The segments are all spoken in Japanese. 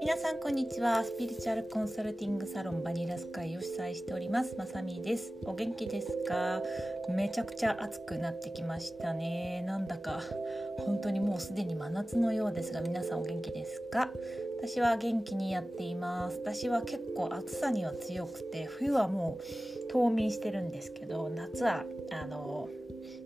皆さんこんにちは。スピリチュアルコンサルティングサロンバニラスカイを主催しております。まさみです。お元気ですか？めちゃくちゃ暑くなってきましたね。なんだか本当にもうすでに真夏のようですが皆さんお元気ですか？私は元気にやっています。私は結構暑さには強くて冬はもう冬眠してるんですけど夏はあの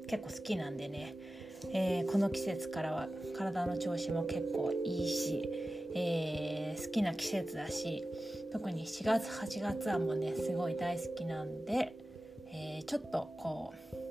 結構好きなんでね、えー、この季節からは体の調子も結構いいし、えー、好きな季節だし特に4月8月はもうねすごい大好きなんで、えー、ちょっとこう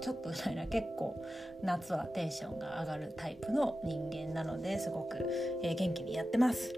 ちょっとじゃないな結構夏はテンションが上がるタイプの人間なのですごく、え、元気にやってます。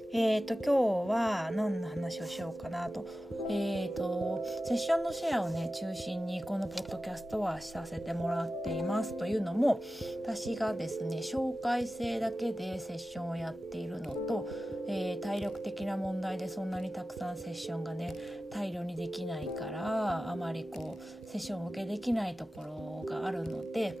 えーと、今日は何の話をしようかなと,、えーと、セッションのシェアをね中心にこのポッドキャストはさせてもらっていますというのも私がですね紹介制だけでセッションをやっているのと、えー、体力的な問題でそんなにたくさんセッションがね大量にできないからあまりこうセッションを受けできないところがあるので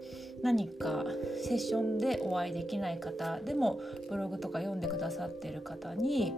何かセッションでお会いできない方でもブログとか読んでくださってる方に、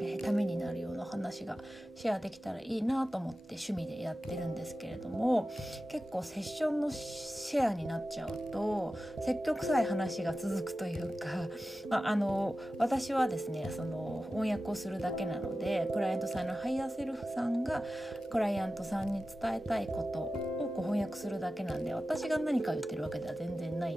えー、ためになるような話がシェアできたらいいなと思って趣味でやってるんですけれども結構セッションのシェアになっちゃうと説教臭い話が続くというか、まあ、あの私はですねその翻訳をするだけなのでクライアントさんのハイヤーセルフさんがクライアントさんに伝えたいことこ翻訳するだけなんで私が何か言ってるわけでは全然ない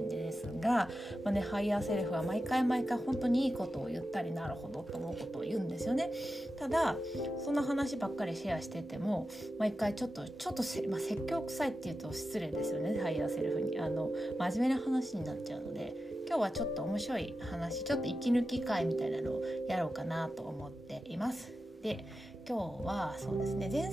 んですが、まあね、ハイヤーセルフは毎回毎回本当にいいことを言ったりなるほどと思うことを言うんですよね。ただその話ばっかりシェアしてても毎回ちょっとちょっとまあ、説教臭いっていうと失礼ですよねハイヤーセルフにあの真面目な話になっちゃうので今日はちょっと面白い話ちょっと息抜き回みたいなのをやろうかなと思っています。で今日はそうですね前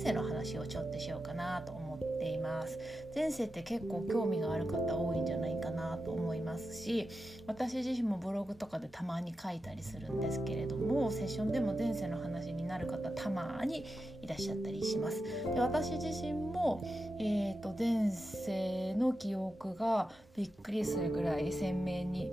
世の話をちょっとしようかなと思っています。前世って結構興味がある方多いんじゃないかなと思いますし私自身もブログとかでたまに書いたりするんですけれどもセッションでも前世の話になる方たまにいらっしゃったりします。で私自身も、えーと、前世の記憶がびっくりするぐらい鮮明に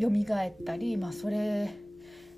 蘇ったりまあそれ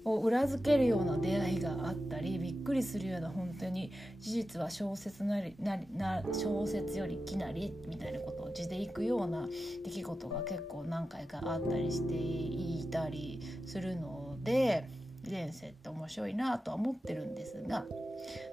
を裏付けるような出会いがあったりびっくりするような本当に事実は小説なりなな小説よりきなりみたいなことを字でいくような出来事が結構何回かあったりしていたりするので前世って面白いなとは思ってるんですが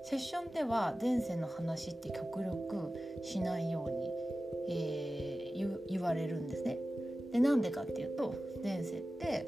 セッションでは前世の話って極力しないように、えー、言われるんですね。でなんでかっていうと前世って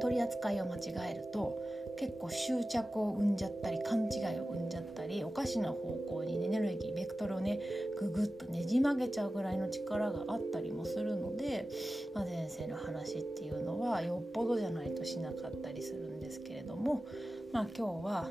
取り扱いを間違えると結構執着を生んじゃったり勘違いを生んじゃったりおかしな方向にエネルギーベクトルをねググッとねじ曲げちゃうぐらいの力があったりもするので、まあ、前世の話っていうのはよっぽどじゃないとしなかったりするんですけれども、まあ、今日は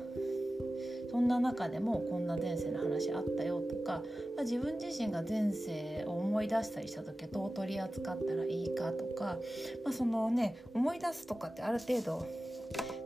そんな中でもこんな前世の話あったよとか、まあ、自分自身が前世を思い出したりした時はどう取り扱ったらいいかとか、まあ、そのね思い出すとかってある程度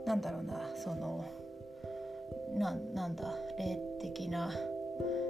なんだろうなそのなんだ霊的な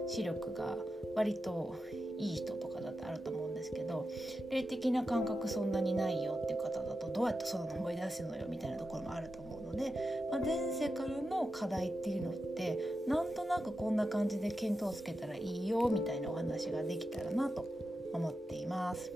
視力が割といい人とかだってあると思うんですけど霊的な感覚そんなにないよっていう方だとどうやってその思い出すのよみたいなところもあると思う。ので、まあ、前世からの課題っていうのってなんとなくこんな感じで見当つけたらいいよみたいなお話ができたらなと思っています。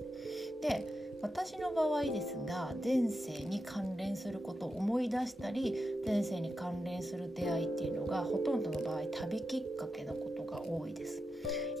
で私の場合ですが前世に関連することを思い出したり前世に関連する出会いっていうのがほとんどの場合旅きっかけのことが多いです。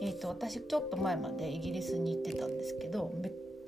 えーと、私ちょっと前までイギリスに行ってたんですけど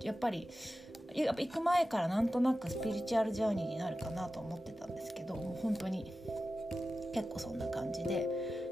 やっぱりやっぱ行く前からなんとなくスピリチュアルジャーニーになるかなと思ってたんですけどもう本当に結構そんな感じで、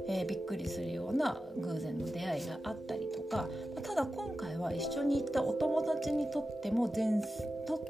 えー、びっくりするような偶然の出会いがあったりとかただ今回は一緒に行ったお友達にとっても全と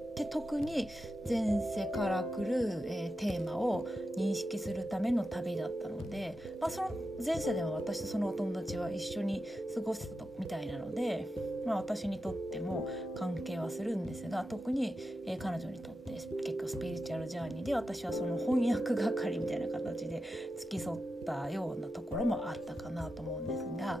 特に前世から来る、えー、テーマを認識するための旅だったので、まあ、その前世では私とそのお友達は一緒に過ごしてたみたいなので、まあ、私にとっても関係はするんですが特に、えー、彼女にとって結構スピリチュアルジャーニーで私はその翻訳係みたいな形で付き添ったようなところもあったかなと思うんですが、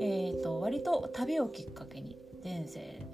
えーと、割と旅をきっかけに前世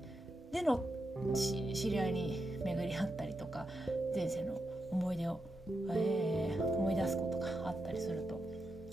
での知り合いに巡り合ったりとか前世の思い出を、えー、思い出すことがあったりすると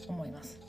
思います。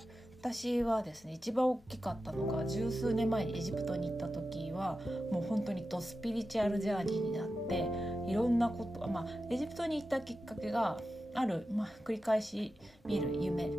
私はですね一番大きかったのが十数年前にエジプトに行った時はもう本当にドスピリチュアルジャーニーになっていろんなことまあエジプトに行ったきっかけがある、まあ、繰り返し見る夢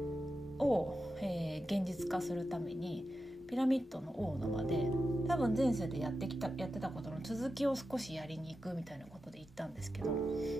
を、えー、現実化するためにピラミッドの王の間で多分前世でやってきたやってたことの続きを少しやりに行くみたいなことで行ったんですけど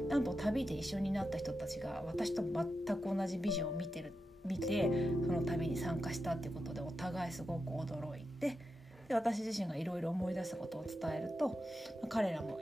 なんと旅で一緒になった人たちが私と全く同じビジョンを見てる見てその旅に参加したっていうことでお互いすごく驚いてで私自身がいろいろ思い出したことを伝えると彼らも、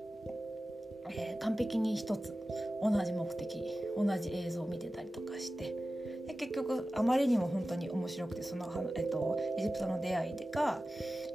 えー、完璧に一つ同じ目的同じ映像を見てたりとかして。で結局あまりにも本当に面白くてその、えっと、エジプトの出会いが、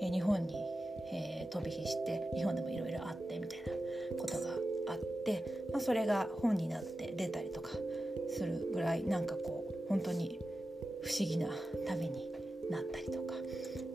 え日本に、えー、飛び火して日本でもいろいろあってみたいなことがあって、まあ、それが本になって出たりとかするぐらいなんかこう本当に不思議な旅になったりとか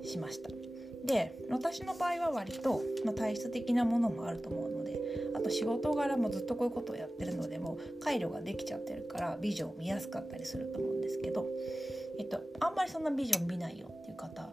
しました。で私の場合は割と、まあ、体質的なものもあると思うと仕事柄もずっとこういうことをやってるのでもう回路ができちゃってるからビジョンを見やすかったりすると思うんですけど、えっと、あんまりそんなビジョン見ないよっていう方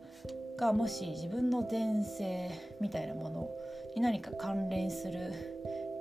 がもし自分の前世みたいなものに何か関連する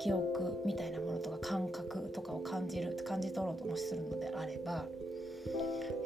記憶みたいなものとか感覚とかを感じる感じ取ろうともするのであれば、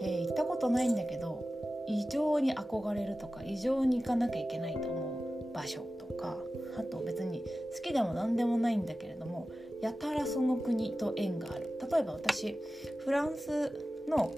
えー、行ったことないんだけど異常に憧れるとか異常に行かなきゃいけないと思う場所とかあと別に好きでも何でもないんだけれどもやたらその国と縁がある。例えば私フランスの、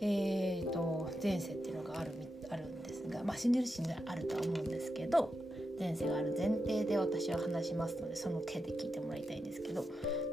えーと、前世っていうのがあるあるんですが、まあ、信じる信じないあるとは思うんですけど前世がある前提で私は話しますのでその毛で聞いてもらいたいんですけど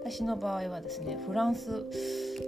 私の場合はですねフランス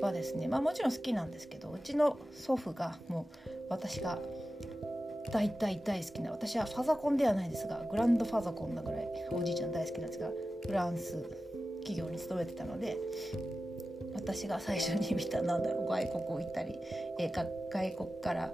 はですね、まあ、もちろん好きなんですけどうちの祖父がもう私が大大大好きな私はファザコンではないですがグランドファザコンなぐらいおじいちゃん大好きなんですがフランス企業に勤めてたので私が最初に見たなんだろう外国を行ったり、えー、外国から、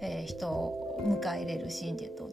えー、人を迎え入れるシーンでいうと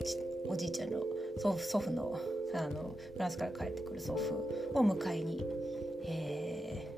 おじいちゃんの祖父祖父のあのフランスから帰ってくる祖父を迎えに、え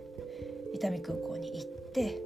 ー、伊丹空港に行って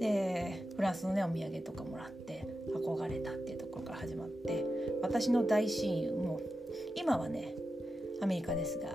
でフランスのねお土産とかもらって憧れたっていうところから始まって私の大親友も今はねアメリカですが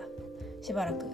しばらく、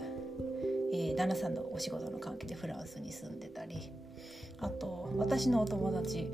えー、旦那さんのお仕事の関係でフランスに住んでたりあと私のお友達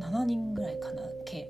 7人ぐらいかな計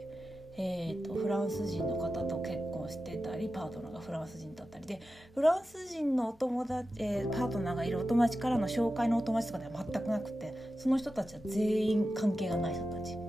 えーと、フランス人の方と結婚してたりパートナーがフランス人だったりでフランス人のお友達、えー、パートナーがいるお友達からの紹介のお友達とかでは全くなくてその人たちは全員関係がない人たち。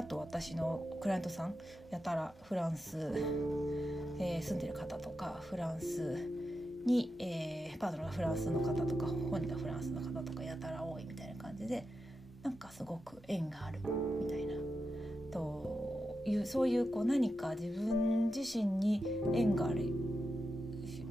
あと私のクライアントさんやたらフランス、えー、住んでる方とかフランスに、えー、パートナーがフランスの方とか本人がフランスの方とかやたら多いみたいな感じでなんかすごく縁があるみたいな。というそういうこう何か自分自身に縁がある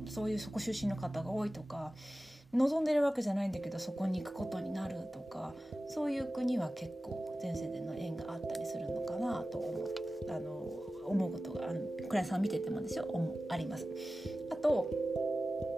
そういうそこ出身の方が多いとか望んでるわけじゃないんだけどそこに行くことになるとかそういう国は結構前世での縁があったりするのかなと思あの思うことがあの倉さん見ててもですよ。あります。あと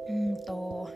うんと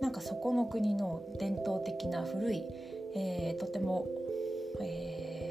なんかそこの国の伝統的な古い、えー、とても、えー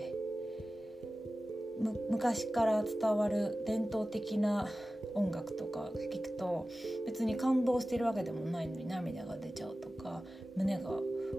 昔から伝わる伝統的な音楽とか聞くと別に感動してるわけでもないのに涙が出ちゃうとか胸が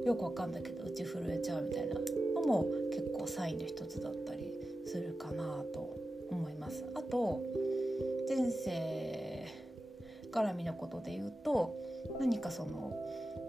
よくわかんないけど打ち震えちゃうみたいなのも結構サインの一つだったりするかなと思います。あと前世絡みのことで言うと何かその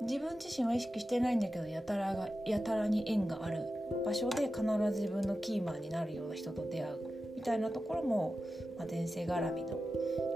自分自身は意識してないんだけどやたらがやたらに縁がある場所で必ず自分のキーマンになるような人と出会うたいなところも、まあ、前世絡みの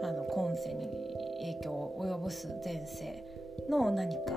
あの今世に影響を及ぼす前世の何か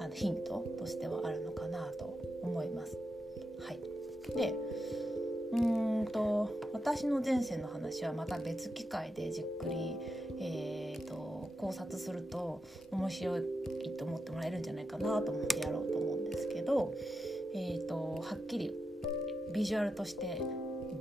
あのヒントとしてはあるのかなと思います。はい、でうんと私の前世の話はまた別機会でじっくり、えーと、考察すると面白いと思ってもらえるんじゃないかなと思ってやろうと思うんですけど、えーと、はっきりビジュアルとして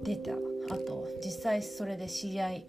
出たあと実際それで知り合い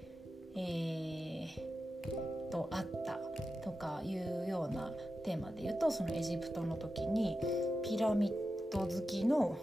えー、とあったとかいうようなテーマで言うとそのエジプトの時にピラミッド好きの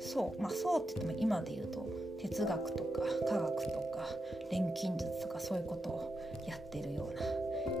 そうまあそうって言っても今で言うと哲学とか科学とか錬金術とかそういうことをやってるような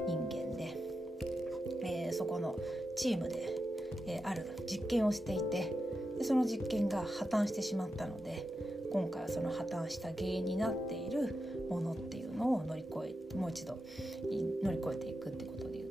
人間で、えー、そこのチームで、えー、ある実験をしていてでその実験が破綻してしまったので今回はその破綻した原因になっているものっていうのを乗り越えもう一度乗り越えていくってことで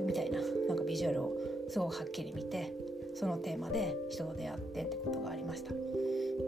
みたいななんかビジュアルをすごくはっきり見てそのテーマで人と出会ってってことがありました。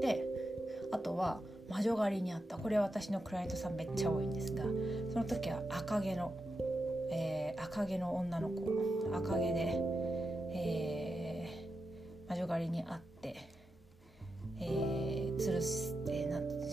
であとは魔女狩りにあったこれは私のクライアントさんめっちゃ多いんですがその時は赤毛の、えー、赤毛の女の子赤毛で、えー、魔女狩りにあって、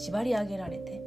縛り上げられて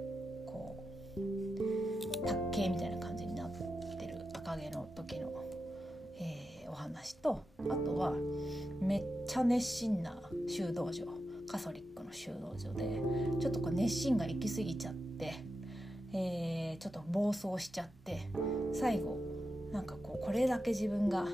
こう卓形みたいな感じになってる赤毛の時の、えー、お話とあとはめっちゃ熱心な修道女カソリックの修道女でちょっとこう熱心が行き過ぎちゃって、えー、ちょっと暴走しちゃって最後なんかこうこれだけ自分が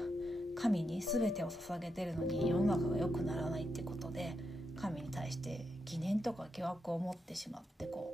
神に全てを捧げてるのに世の中が良くならないってことで神に対して疑念とか疑惑を持ってしまってこ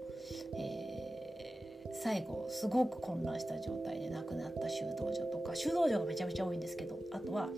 う、えー、最後すごく混乱した状態で亡くなった修道女とか修道女がめちゃめちゃ多いんですけどあとは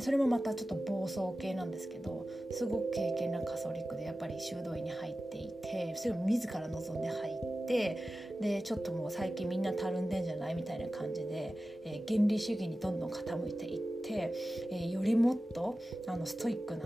それもまたちょっと暴走系なんですけどすごく敬虔なカソリックでやっぱり修道院に入っていてそれを自ら望んで入ってでちょっともう最近みんなたるんでんじゃないみたいな感じで、えー、原理主義にどんどん傾いていって、えー、よりもっとあのストイックな、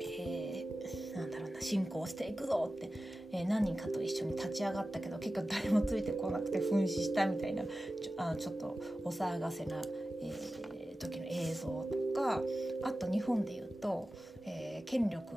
えー、なんだろうな信仰していくぞって、えー、何人かと一緒に立ち上がったけど結局誰もついてこなくて噴死したみたいなちょあちょっとお騒がせな、えー時の映像とかあと日本でいうと、えー、権力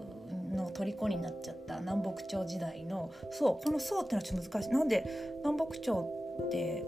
の虜になっちゃった南北朝時代のそうこの「宋」ってのはちょっと難しい。なんで南北朝って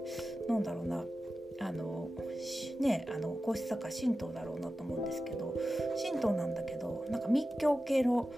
なんだろうなあのねあの皇室だか神道だろうなと思うんですけど神道なんだけどなんか密教系の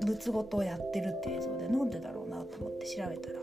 仏事をやってるって映像でなんでだろうなと思って調べたら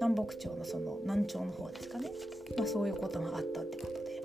南北朝のその南朝の方ですかね、まあ、そういうことがあったってことで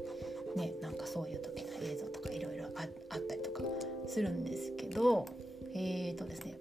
ねなんかそういう時の映像とかいろいろあったりとかするんですけどえーとですね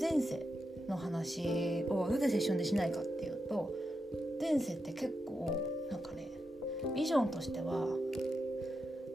前世の話をなぜセッションでしないかっていうと前世って結構なんかねビジョンとしては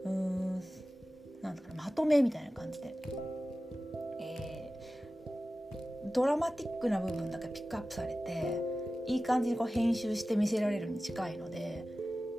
うーんなんだかなまとめみたいな感じで、えー、ドラマティックな部分だけピックアップされていい感じにこう編集して見せられるに近いので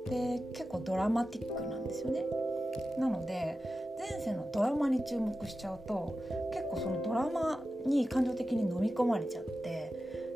で結構ドラマティックなんですよね。なので前世のドラマに注目しちゃうと結構そのドラマに感情的に飲み込まれちゃって、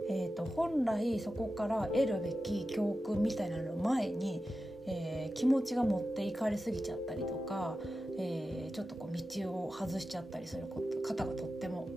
えーと、本来そこから得るべき教訓みたいなのを前に、えー、気持ちが持っていかれすぎちゃったりとか、えー、ちょっとこう道を外しちゃったりする方がとっても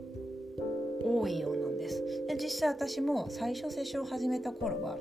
多いようなんです。で実際私も最初セッションを始めた頃は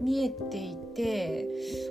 見えていて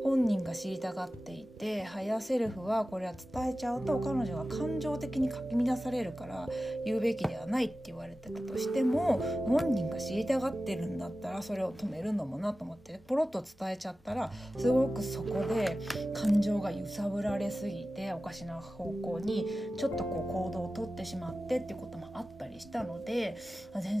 本人が知りたがっていてハヤセルフはこれは伝えちゃうと彼女が感情的にかき乱されるから言うべきではないって言われてたとしても本人が知りたがってるんだったらそれを止めるのもなと思ってポロッと伝えちゃったらすごくそこで感情が揺さぶられすぎておかしな方向にちょっとこう行動をとってしまってっていうこともあったりしたので前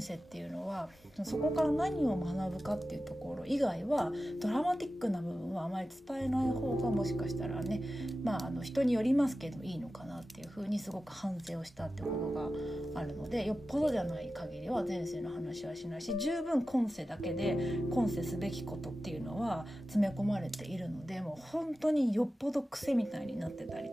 世っていうのはそこから何を学ぶかっていうところ以外はドラマティックな部分はあまり伝えない方がもしかしたらねまああの人によりますけどいいのかなっていうふうにすごく反省をしたってことがあるのでよっぽどじゃない限りは前世の話はしないし十分今世だけで今世すべきことっていうのは詰め込まれているのでもう本当によっぽど癖みたいになってたり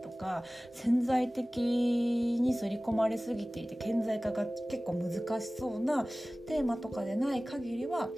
とか潜在的に刷り込まれすぎていて顕在化が結構難しそうなテーマとかででない限りは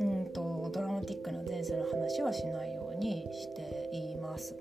うんとドラマティックな前世の話はしないようにしています。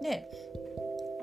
で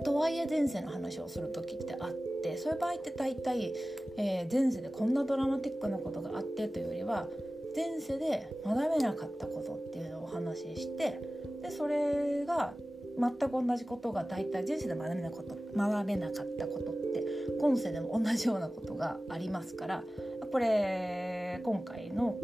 とはいえ前世の話をする時ってあってそういう場合って大体、えー、前世でこんなドラマティックなことがあってというよりは前世で学べなかったことっていうのをお話ししてでそれが全く同じことが大体前世で学べなこと学べなかったことって今世でも同じようなことがありますからこれ今回の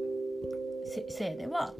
せいでは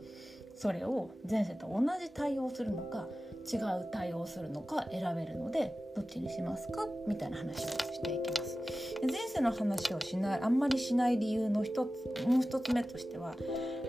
それを前世と同じ対応するのか違う対応するのか選べるのでどっちにしますか？みたいな話をしていきます。で前世の話をしないあんまりしない理由の一つもう一つ目としては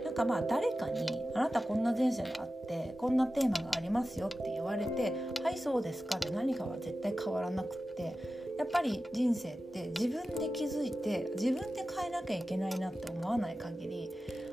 なんかまあ誰かに「あなたこんな前世があってこんなテーマがありますよ」って言われて「はいそうですか」で何かは絶対変わらなくってっぱり人生って自分で気づいて自分で変えなきゃいけないなって思わない限り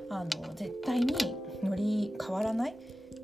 あの絶対に乗り変わらない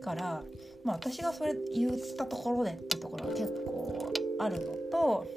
から、まあ、私がそれ言ったところでってところが結構あるのと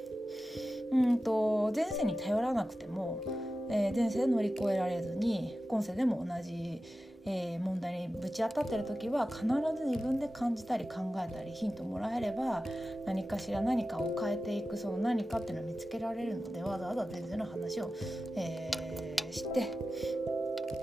うんと前世に頼らなくても、えー、前世で乗り越えられずに今世でも同じ、えー、問題にぶち当たってる時は必ず自分で感じたり考えたりヒントもらえれば何かしら何かを変えていくその何かっていうのを見つけられるのでわざわざ前世の話を、えー、して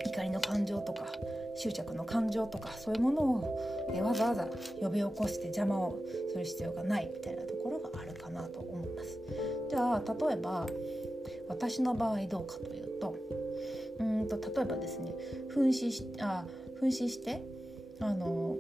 怒りの感情とか執着の感情とかそういうものを、えわざわざ呼び起こして邪魔をする必要がないみたいなところがあるかなと思います。じゃあ例えば私の場合どうかというとと例えばですね噴死しあ噴死してあの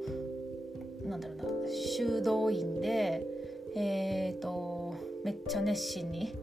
なんだろうな修道院でえーと、めっちゃ熱心に、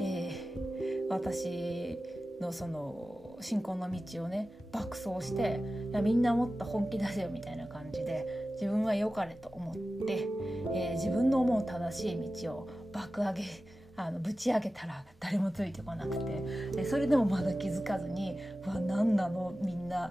えー、私のその信仰の道をね爆走していやみんなもっと本気出せよみたいな感じで自分は良かれと思って、えー、自分の思う正しい道を爆上げあのぶち上げたら誰もついてこなくてでそれでもまだ気づかずに「わ何なの？みんな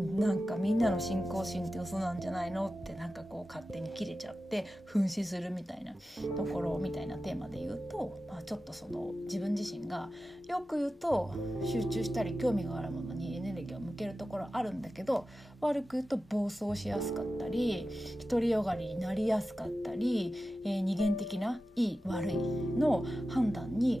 なんかみんなの信仰心って嘘なんじゃないの?」ってなんかこう勝手に切れちゃって噴死するみたいなところみたいなテーマで言うと、まあ、ちょっとその自分自身がよく言うと集中したり興味があるものにエネルギーを向けるところあるんだけど悪く言うと暴走しやすかったり独りよがりになりやすかったり、えー、二元的ないい悪いの判断に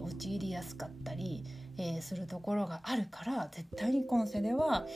陥りやすかったり、えー、するところがあるから絶対に今世では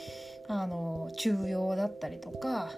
あの中庸だったりとか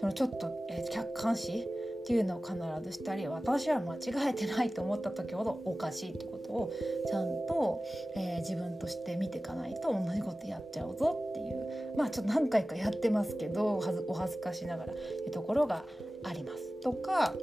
そのちょっと、えー、客観視っていうのを必ずしたり私は間違えてないと思った時ほどおかしいってことをちゃんと、えー、自分として見ていかないと同じことやっちゃうぞっていうまあちょっと何回かやってますけどお恥ずかしながらいうところがあります。とか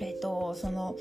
え、ー、とその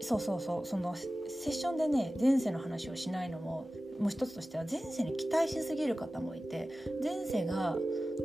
そうそうそうそのセッションでね前世の話をしないのももう一つとしては前世に期待しすぎる方もいて前世が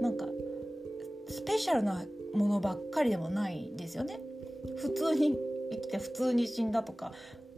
なんかスペシャルなものばっかりでもないですよね。普通に生きて普通に死んだとか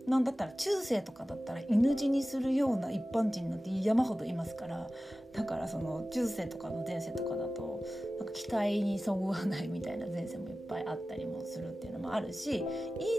なんだったら中世とかだったら犬死にするような一般人なんて山ほどいますからだからその中世とかの前世とかだとなんか期待にそぐわないみたいな前世もいっぱいあったりもするっていうのもあるしいい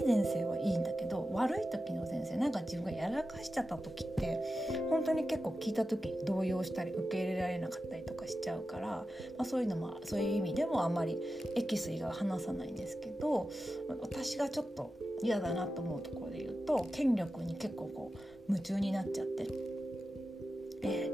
前世はいいんだけど悪い時の前世なんか自分がやらかしちゃった時って本当に結構聞いた時動揺したり受け入れられなかったりとかしちゃうから、まあ、そういうのもそういう意味でもあんまりエキス以外は話さないんですけど私がちょっと嫌だなと思うところで言うと権力に結構こう夢中になっちゃって、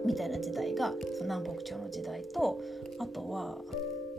みたいな時代がその南北朝の時代とあとは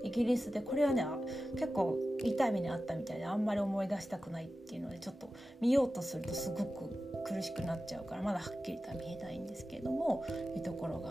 イギリスでこれはね結構痛い目にあったみたいであんまり思い出したくないっていうのでちょっと見ようとするとすごく苦しくなっちゃうからまだはっきりとは見えないんですけれどもいうところが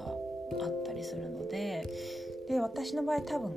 あったりするのでで私の場合多分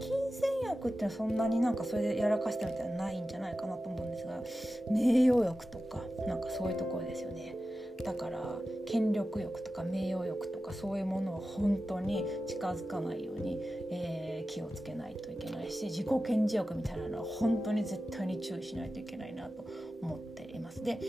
金銭欲ってそんなになんかそれでやらかしたみたいなのないんじゃないかなと思うんですが名誉欲とかなんかそういうところですよね。だから権力欲とか名誉欲とかそういうものは本当に近づかないように、えー、気をつけないといけないし自己顕示欲みたいなのは本当に絶対に注意しないといけないなと思っています。で、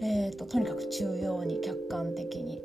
えーと、とにかく中庸に客観的に、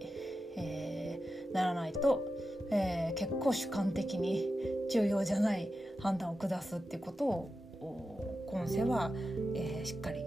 えー、ならないとえー、結構主観的に重要じゃない判断を下すっていうことを今世は、えー、しっかり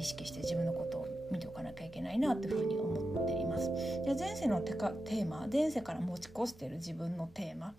意識して自分のことを見ておかなきゃいけないなというふうに思っています。で前世のテカテーマ前世から持ち越している自分のテーマ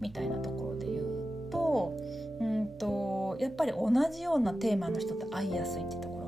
みたいなところで言うとうんとやっぱり同じようなテーマの人と会いやすいってところ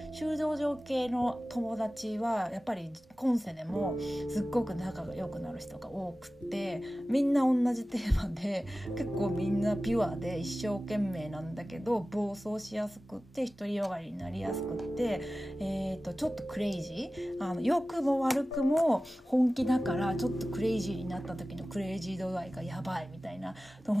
修道場系の友達はやっぱり今世でもすっごく仲が良くなる人が多くてみんな同じテーマで結構みんなピュアで一生懸命なんだけど暴走しやすくって独りよがりになりやすくって、えーと、ちょっとクレイジー？あの良くも悪くも本気だからちょっとクレイジーになった時のクレイジー度合いがやばいみたいな友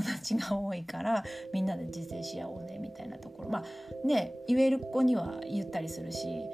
達が多いからみんなで自制し合おうねみたいなところ。まあね言える子には言ったりするるし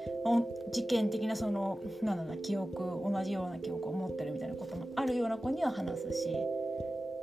事件的なそのなんだろうな記憶同じような記憶を持ってるみたいなこともあるような子には話すし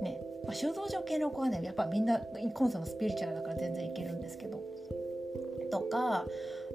ね、まあ、修道場系の子はねやっぱみんな今世のスピリチュアルだから全然いけるんですけど。とか、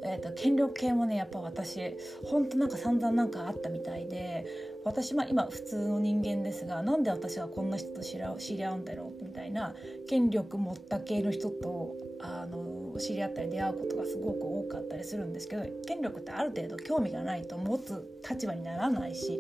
えーと、権力系もねやっぱ私ほんとなんか散々なんかあったみたいで私、まあ、今普通の人間ですがなんで私はこんな人と知り合うんだろうみたいな権力持った系の人とあの知り合ったり出会うことがすごく多かったりするんですけど権力ってある程度興味がないと持つ立場にならないし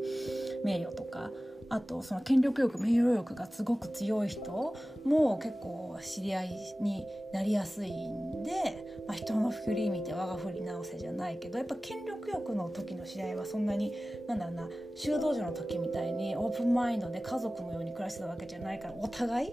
名誉とかあとその権力欲名誉欲がすごく強い人も結構知り合いになりやすいんで、まあ、人の振り見て我が振り直せじゃないけどやっぱ権力欲の時の知り合いはそんなになんだろうな修道女の時みたいにオープンマインドで家族のように暮らしてたわけじゃないからお互い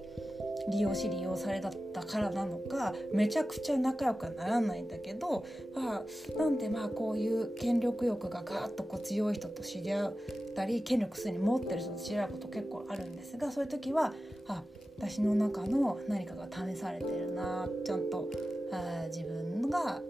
利用し利用されだったからなのかめちゃくちゃ仲良くはならないんだけど、まあ、なんでまあこういう権力欲がガーッとこう強い人と知り合ったり権力すでに持ってる人と知り合うこと結構あるんですがそういう時はあ私の中の何かが試されてるなちゃんとあ自分が、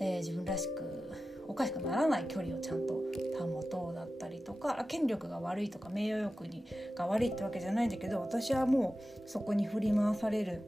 えー、自分らしくおかしくならない距離をちゃんと保とうだったりとか権力が悪いとか名誉欲にが悪いってわけじゃないんだけど私はもうそこに振り回される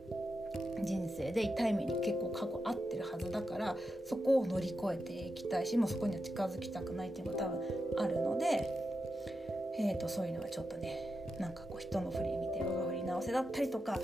人生で痛い目に結構過去合ってるはずだからそこを乗り越えていきたいしもうそこには近づきたくないっていうのが多分あるので、えーと、そういうのはちょっとねなんかこう人の振り見て我が振り直せだったりとか。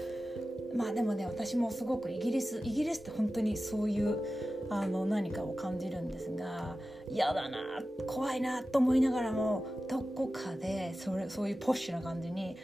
まあでもね私もすごくイギリスイギリスって本当にそういうあの何かを感じるんですが嫌だな怖いなと思いながらもどこかでそれそういうポッシュな感じに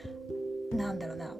なんだろうな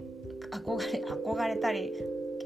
憧れ憧れたり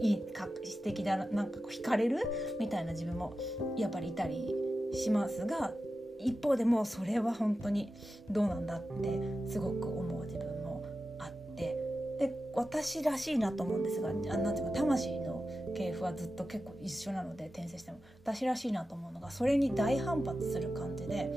いいか素敵だなんかこう惹かれる？みたいな自分もやっぱりいたりしますが一方でもそれは本当にどうなんだってすごく思う自分もあって。で私らしいなと思うんですがあなんていうか魂の系譜はずっと結構一緒なので転生しても。私らしいなと思うのがそれに大反発する感じで、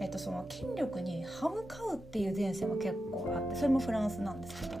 えっと、その権力に歯向かうっていう前世も結構あってそれもフランスなんですけど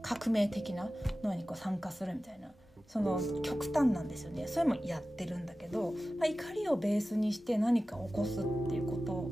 革命的なのにこう参加するみたいなその極端なんですよね。それもやってるんだけど、まあ、怒りをベースにして何か起こすっていうこと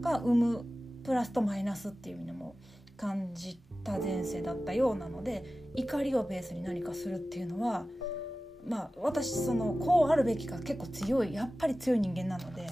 が生むプラスとマイナスっていう意味でも感じた前世だったようなので怒りをベースに何かするっていうのはまあ私そのこうあるべきか結構強いやっぱり強い人間なので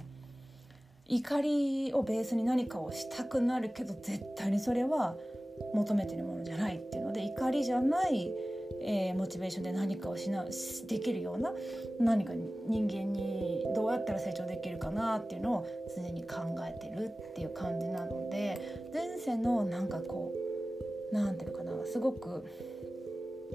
怒りをベースに何かをしたくなるけど絶対にそれは求めてるものじゃないっていうので怒りじゃない、えー、モチベーションで何かをしなできるような何か人間にどうやったら成長できるかなっていうのを常に考えてるっていう感じなので前世のなんかこうなんていうのかなすごく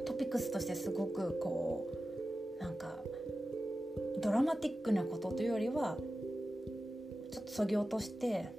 トピックスとしてすごくこうドラマティックなことというよりはちょっとそぎ落として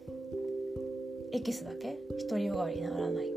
エキスだけ独りよがりにならない。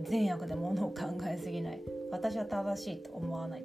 善悪で物を考えすぎない。私は正しいと思わない、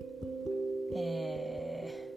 え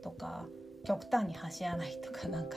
ー、とか極端に走らないとかなんか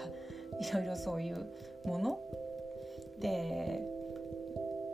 いろいろそういうもの。で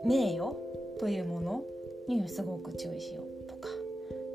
名誉というものにすごく注意しようとか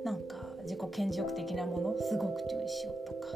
なんか自己顕示欲的なものすごく注意しようとか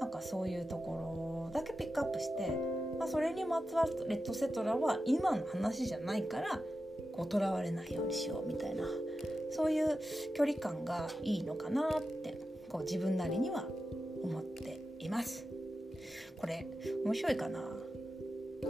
なんかそういうところだけピックアップして、まあ、それにまつわるレッドセトラは今の話じゃないからこうとらわれないようにしようみたいなそういう距離感がいいのかなってこう自分なりには思っています。これ面白いかな、ま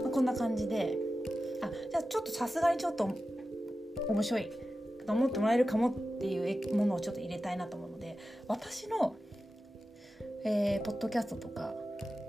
あ、こんな感じで。あじゃあちょっとさすがにちょっと面白い。と思ってもらえるかもっていうものをちょっと入れたいなと思私の、えー、ポッドキャストとか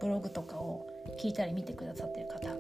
ブログとかを聞いたり見てくださってる方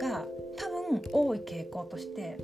が多分多い傾向として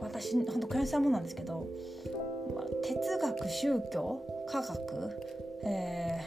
私本当倉石さんもなんですけど、まあ、哲学宗教科学、え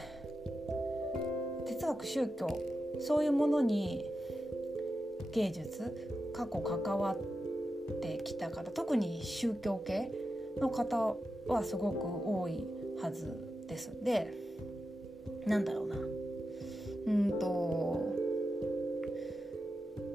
ー、実は宗教そういうものに芸術過去関わってきた方特に宗教系の方はすごく多いはずです。でなんだろうなうんと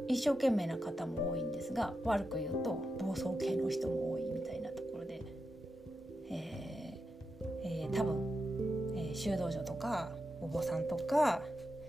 一生懸命な方も多いんですが悪く言うと暴走系の人も多いみたいなところで、えーえー、多分、えー、修道女とかお坊さんとか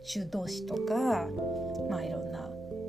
修道士とかまあいろんな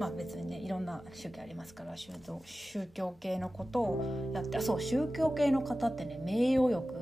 まあ別にねいろんな宗教ありますから宗宗教系のことをやってあそう宗教系の方ってね名誉欲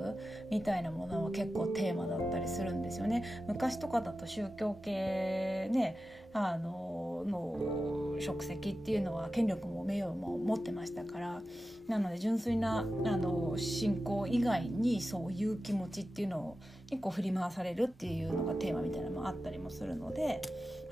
みたいなものは結構テーマだったりするんですよね。昔とかだと宗教系ねあのの職責っていうのは権力も名誉も持ってましたからなので純粋なあの信仰以外にそういう気持ちっていうのを結構振り回されるっていうのがテーマみたいなのもあったりもするので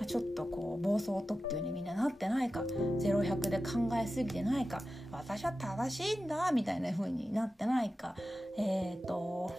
ちょっとこう暴走特急にみんななってないか0100で考えすぎてないか私は正しいんだみたいな風になってないかえっ、ー、と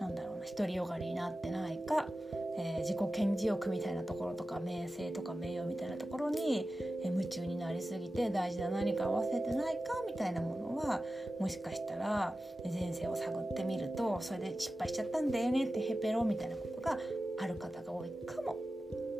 なんだろうな独りよがりになってないかえー、自己顕示欲みたいなところとか名声とか名誉みたいなところに、えー、夢中になりすぎて大事な何かを忘れてないかみたいなものはもしかしたら前世を探ってみるとそれで失敗しちゃったんだよねってヘペロみたいなことがある方が多いかも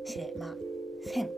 しれません。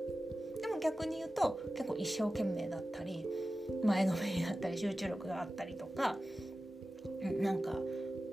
でも逆に言うと結構一生懸命だったり前のめりだったり集中力があったりとかなんか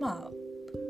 まあ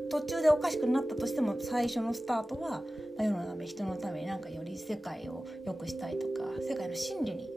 途中でおかしくなったとしても最初のスタートは世のため人のためになんかより世界を良くしたいとか世界の真理に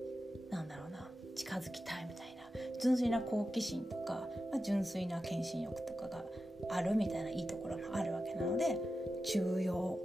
なんだろうな近づきたいみたいな純粋な好奇心とか、まあ、純粋な献身欲とかがあるみたいないいところもあるわけなので重要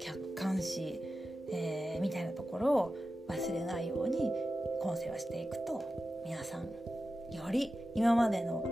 客観視、えー、みたいなところを忘れないように今世はしていくと皆さんより今までの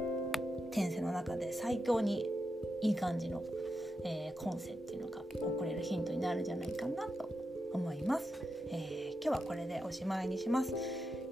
転生の中で最強にいい感じの、えー、今世っていうのが送れるヒントになるんじゃないかなと思います。えー、今日はこれでおしまいにします。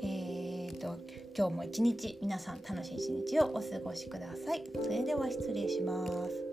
えーと今日も一日皆さん楽しい一日をお過ごしください。それでは失礼します。